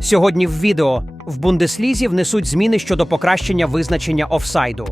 Сьогодні в відео в Бундеслізі внесуть зміни щодо покращення визначення офсайду.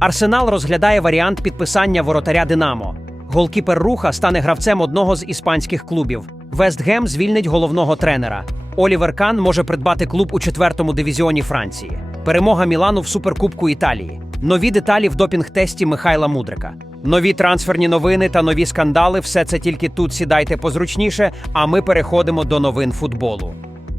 Арсенал розглядає варіант підписання воротаря Динамо. Голкіпер Руха стане гравцем одного з іспанських клубів. Вестгем звільнить головного тренера. Олівер Кан може придбати клуб у четвертому дивізіоні Франції. Перемога Мілану в суперкубку Італії. Нові деталі в допінг-тесті Михайла Мудрика. Нові трансферні новини та нові скандали. Все це тільки тут сідайте позручніше. А ми переходимо до новин футболу.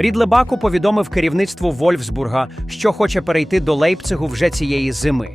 Рідлебаку повідомив керівництву Вольфсбурга, що хоче перейти до Лейпцигу вже цієї зими.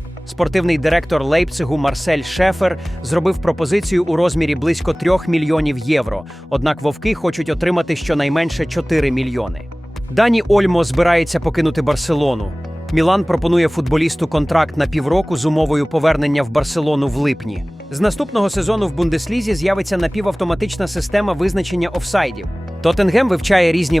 Спортивний директор Лейпцигу Марсель Шефер зробив пропозицію у розмірі близько 3 мільйонів євро. Однак вовки хочуть отримати щонайменше 4 мільйони. Дані Ольмо збирається покинути Барселону. Мілан пропонує футболісту контракт на півроку з умовою повернення в Барселону в липні. З наступного сезону в Бундеслізі з'явиться напівавтоматична система визначення офсайдів. Тоттенгем вивчає різні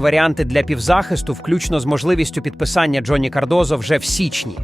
варіанти для півзахисту, включно з можливістю підписання Джонні Кардозо вже в січні.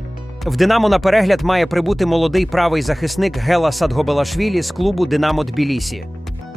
В Динамо на перегляд має прибути молодий правий захисник Гела Садгобелашвілі з клубу Динамо Тбілісі.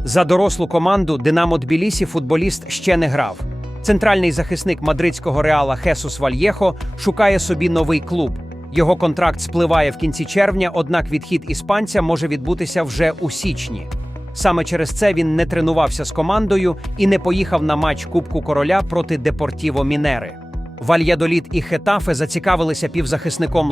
За дорослу команду Динамо Тбілісі футболіст ще не грав. Центральний захисник мадридського реала Хесус Вальєхо шукає собі новий клуб. Його контракт спливає в кінці червня, однак відхід іспанця може відбутися вже у січні. Саме через це він не тренувався з командою і не поїхав на матч Кубку Короля проти Депортіво Мінери. Вальядоліт і Хетафе зацікавилися півзахисником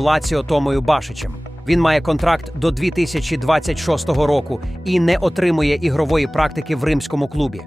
Лаціо Томою Башичем. Він має контракт до 2026 року і не отримує ігрової практики в римському клубі.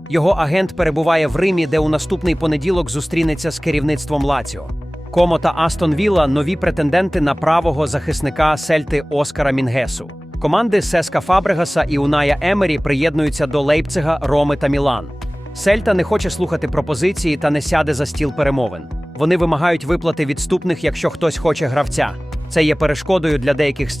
Його агент перебуває в Римі, де у наступний понеділок зустрінеться з керівництвом Лаціо. Комо та Астон Вілла нові претенденти на правого захисника Сельти Оскара Мінгесу. Команди Сеска Фабрегаса і Уная Емері приєднуються до Лейпцига, Роми та Мілан. Сельта не хоче слухати пропозиції та не сяде за стіл перемовин. Вони вимагають виплати відступних, якщо хтось хоче гравця. Це є перешкодою для деяких з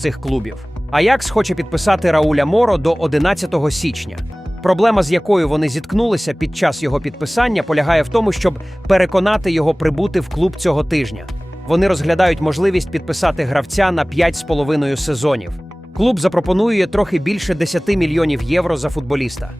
цих клубів. Аякс хоче підписати Рауля Моро до 11 січня. Проблема, з якою вони зіткнулися під час його підписання, полягає в тому, щоб переконати його прибути в клуб цього тижня. Вони розглядають можливість підписати гравця на 5,5 сезонів. Клуб запропонує трохи більше 10 мільйонів євро за футболіста.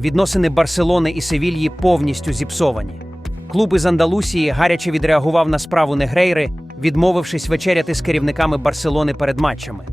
Відносини Барселони і Севільї повністю зіпсовані. Клуб із Андалусії гаряче відреагував на справу Негрейри, відмовившись вечеряти з керівниками Барселони перед матчами.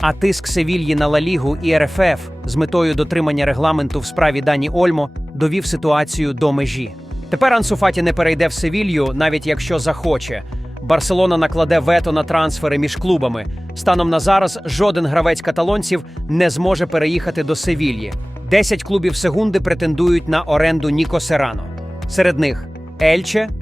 А тиск Севільї на Ла Лігу і РФФ з метою дотримання регламенту в справі Дані Ольмо довів ситуацію до межі. Тепер Ансу Фаті не перейде в Севілью, навіть якщо захоче. Барселона накладе вето на трансфери між клубами. Станом на зараз жоден гравець каталонців не зможе переїхати до Севільї. Десять клубів секунди претендують на оренду Ніко Серано. Серед них Ельче,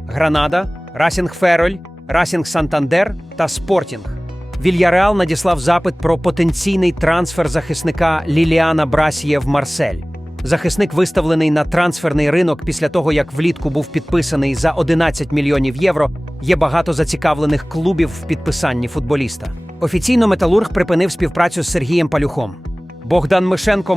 Гранада, Расінг Фероль, Расінг Сантандер та Спортінг. Вільяреал надіслав запит про потенційний трансфер захисника Ліліана Брасіє в Марсель. Захисник виставлений на трансферний ринок після того, як влітку був підписаний за 11 мільйонів євро. Є багато зацікавлених клубів в підписанні футболіста. Офіційно Металург припинив співпрацю з Сергієм Палюхом. Богдан Мишенко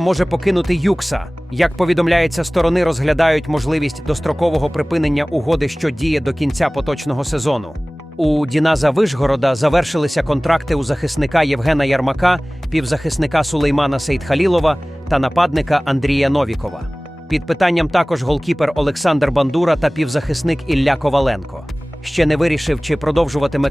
може покинути Юкса. Як повідомляється, сторони розглядають можливість дострокового припинення угоди, що діє до кінця поточного сезону. У Діназа Вишгорода завершилися контракти у захисника Євгена Ярмака, півзахисника Сулеймана Сейдхалілова та нападника Андрія Новікова. Під питанням також голкіпер Олександр Бандура та півзахисник Ілля Коваленко. Ще не вирішив, чи продовжуватиме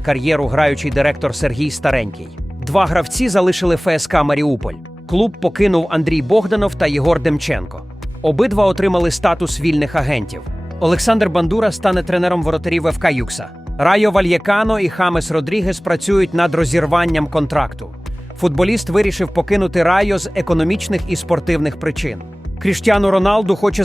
кар'єру граючий директор Сергій Старенький. Два гравці залишили ФСК Маріуполь. Клуб покинув Андрій Богданов та Єгор Демченко. Обидва отримали статус вільних агентів. Олександр Бандура стане тренером воротарів ФК Юкса. Райо Вальєкано і Хамес Родрігес працюють над розірванням контракту. Футболіст вирішив покинути Райо з економічних і спортивних причин. Кріштіану Роналду хоче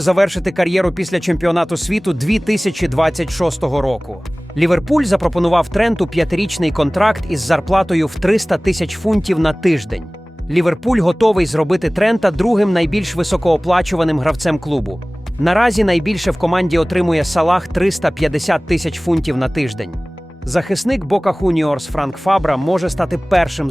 завершити кар'єру після чемпіонату світу 2026 року. Ліверпуль запропонував Тренту п'ятирічний контракт із зарплатою в 300 тисяч фунтів на тиждень. Ліверпуль готовий зробити Трента другим найбільш високооплачуваним гравцем клубу. Наразі найбільше в команді отримує Салах 350 тисяч фунтів на тиждень. Захисник Бока Хуніорс Франк Фабра може стати першим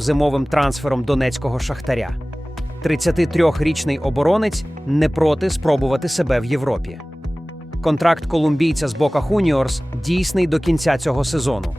зимовим трансфером донецького шахтаря. 33-річний оборонець не проти спробувати себе в Європі. Контракт колумбійця з Бока Хуніорс дійсний до кінця цього сезону.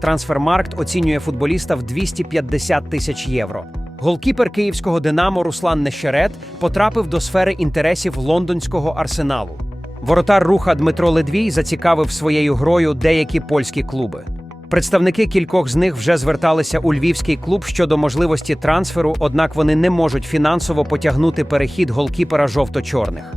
Трансфермаркт оцінює футболіста в 250 тисяч євро. Голкіпер київського Динамо Руслан Нещерет потрапив до сфери інтересів лондонського арсеналу. Воротар руха Дмитро Ледвій зацікавив своєю грою деякі польські клуби. Представники кількох з них вже зверталися у львівський клуб щодо можливості трансферу, однак вони не можуть фінансово потягнути перехід голкіпера жовто-чорних.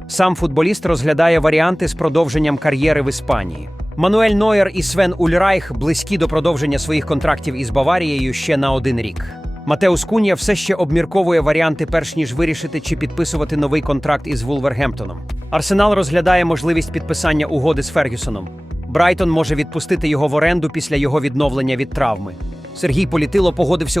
Сам футболіст розглядає варіанти з продовженням кар'єри в Іспанії. Мануель Нойер і Свен Ульрайх близькі до продовження своїх контрактів із Баварією ще на один рік. Матеус Кунія все ще обмірковує варіанти, перш ніж вирішити, чи підписувати новий контракт із Вулвергемптоном. Арсенал розглядає можливість підписання угоди з Фергюсоном. Брайтон може відпустити його в оренду після його відновлення від травми. Сергій Політило погодився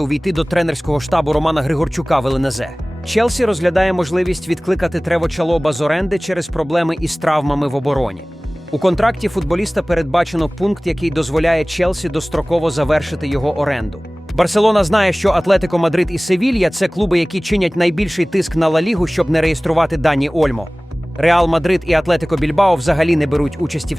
увійти до тренерського штабу Романа Григорчука в ЛНЗ. Челсі розглядає можливість відкликати Трево Чалоба з оренди через проблеми із травмами в обороні. У контракті футболіста передбачено пункт, який дозволяє Челсі достроково завершити його оренду. Барселона знає, що Атлетико Мадрид і Севілья це клуби, які чинять найбільший тиск на Ла Лігу, щоб не реєструвати дані Ольмо. Реал Мадрид і Атлетико Більбао взагалі не беруть участі в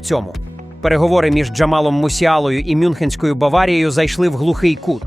цьому. Переговори між Джамалом Мусіалою і Мюнхенською Баварією зайшли в глухий кут.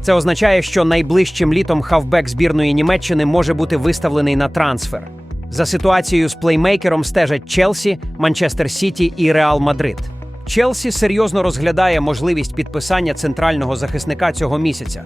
Це означає, що найближчим літом хавбек збірної Німеччини може бути виставлений на трансфер. За ситуацією з плеймейкером стежать Челсі, Манчестер Сіті і Реал Мадрид. Челсі серйозно розглядає можливість підписання центрального захисника цього місяця.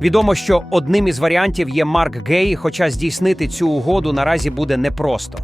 Відомо, що одним із варіантів є Марк Гей, хоча здійснити цю угоду наразі буде непросто.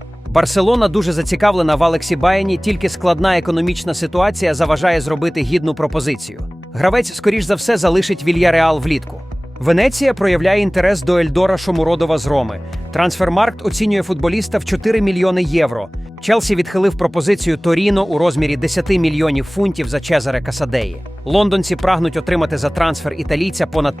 Барселона дуже зацікавлена в Алексі Баяні, тільки складна економічна ситуація заважає зробити гідну пропозицію. Гравець, скоріш за все, залишить Вільяреал влітку. Венеція проявляє інтерес до Ельдора Шомуродова з Роми. Трансфермаркт оцінює футболіста в 4 мільйони євро. Челсі відхилив пропозицію Торіно у розмірі 10 мільйонів фунтів за Чезаре Касадеї. Лондонці прагнуть отримати за трансфер італійця понад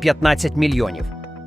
15 мільйонів.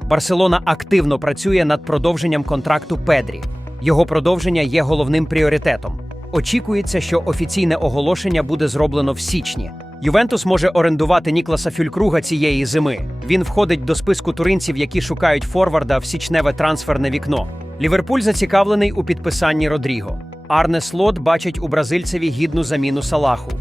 Барселона активно працює над продовженням контракту Педрі. Його продовження є головним пріоритетом. Очікується, що офіційне оголошення буде зроблено в січні. Ювентус може орендувати Нікласа Фюлькруга цієї зими. Він входить до списку туринців, які шукають форварда в січневе трансферне вікно. Ліверпуль зацікавлений у підписанні Родріго. Арне Слот бачить у бразильцеві гідну заміну Салаху.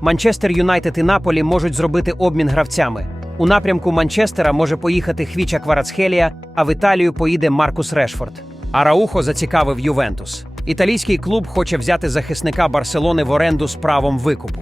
Манчестер Юнайтед і Наполі можуть зробити обмін гравцями. У напрямку Манчестера може поїхати Хвіча Кварацхелія, а в Італію поїде Маркус Решфорд. Араухо зацікавив Ювентус. Італійський клуб хоче взяти захисника Барселони в оренду з правом викупу.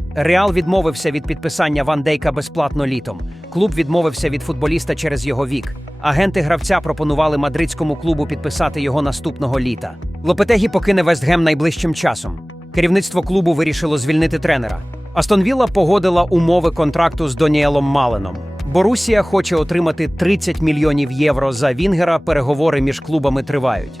Реал відмовився від підписання Ван Дейка безплатно літом. Клуб відмовився від футболіста через його вік. Агенти гравця пропонували мадридському клубу підписати його наступного літа. Лопетегі покине Вестгем найближчим часом. Керівництво клубу вирішило звільнити тренера. Астон Вілла погодила умови контракту з Доніелом Маленом. Борусія хоче отримати 30 мільйонів євро за Вінгера. Переговори між клубами тривають.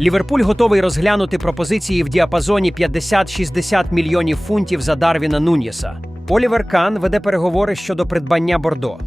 Ліверпуль готовий розглянути пропозиції в діапазоні 50-60 мільйонів фунтів за Дарвіна Нуньєса. Олівер Кан веде переговори щодо придбання Бордо.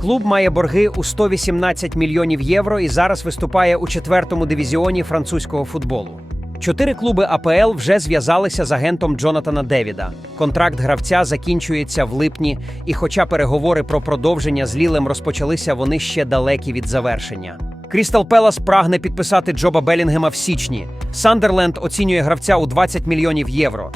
Клуб має борги у 118 мільйонів євро і зараз виступає у четвертому дивізіоні французького футболу. Чотири клуби АПЛ вже зв'язалися з агентом Джонатана Девіда. Контракт гравця закінчується в липні, і хоча переговори про продовження з Лілем розпочалися, вони ще далекі від завершення. Крістал Пелас прагне підписати Джоба Белінгема в січні. Сандерленд оцінює гравця у 20 мільйонів євро.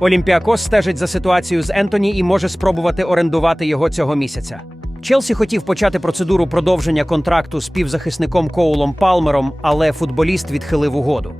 Олімпіакос стежить за ситуацією з Ентоні і може спробувати орендувати його цього місяця. Челсі хотів почати процедуру продовження контракту з півзахисником Коулом Палмером, але футболіст відхилив угоду.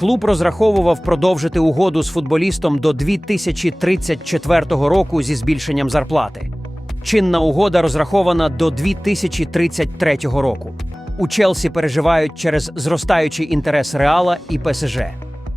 Клуб розраховував продовжити угоду з футболістом до 2034 року зі збільшенням зарплати. Чинна угода розрахована до 2033 року. У Челсі переживають через зростаючий інтерес Реала і ПСЖ.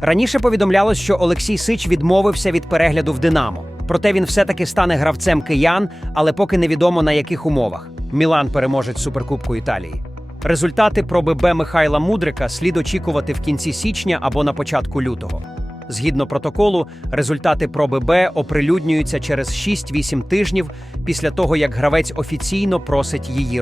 Раніше повідомлялось, що Олексій Сич відмовився від перегляду в Динамо. Проте він все-таки стане гравцем киян, але поки невідомо на яких умовах. Мілан переможець Суперкубку Італії. Результати проби Б Михайла Мудрика слід очікувати в кінці січня або на початку лютого. Згідно протоколу, результати проби Б оприлюднюються через 6-8 тижнів після того, як гравець офіційно просить її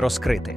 розкрити.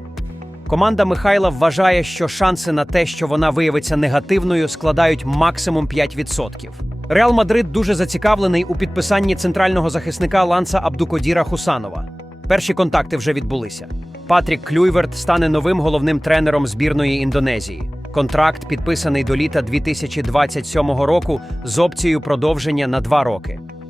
Команда Михайла вважає, що шанси на те, що вона виявиться негативною, складають максимум 5%. Реал Мадрид дуже зацікавлений у підписанні центрального захисника Ланса Абдукодіра Хусанова. Перші контакти вже відбулися. Патрік Клюйверт стане новим головним тренером збірної Індонезії. Контракт підписаний до літа 2027 року з опцією продовження на два роки.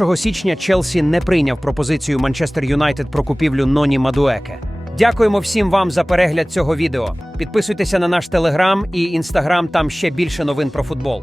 1 січня Челсі не прийняв пропозицію Манчестер Юнайтед про купівлю Ноні Мадуеке. Дякуємо всім вам за перегляд цього відео. Підписуйтеся на наш телеграм і інстаграм, там ще більше новин про футбол.